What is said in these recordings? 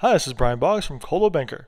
Hi, this is Brian Bogs from Coldwell Banker.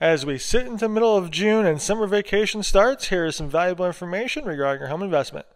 As we sit into the middle of June and summer vacation starts, here is some valuable information regarding your home investment.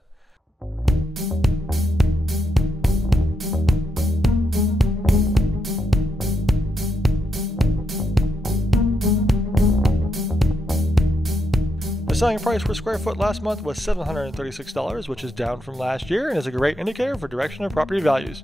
The selling price per square foot last month was $736, which is down from last year and is a great indicator for direction of property values.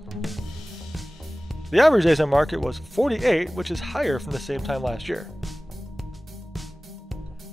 The average days on market was 48, which is higher from the same time last year.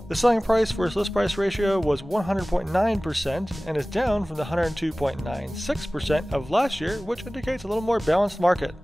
The selling price versus list price ratio was 100.9% and is down from the 102.96% of last year, which indicates a little more balanced market.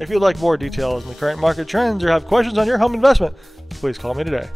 If you'd like more details on the current market trends or have questions on your home investment, please call me today.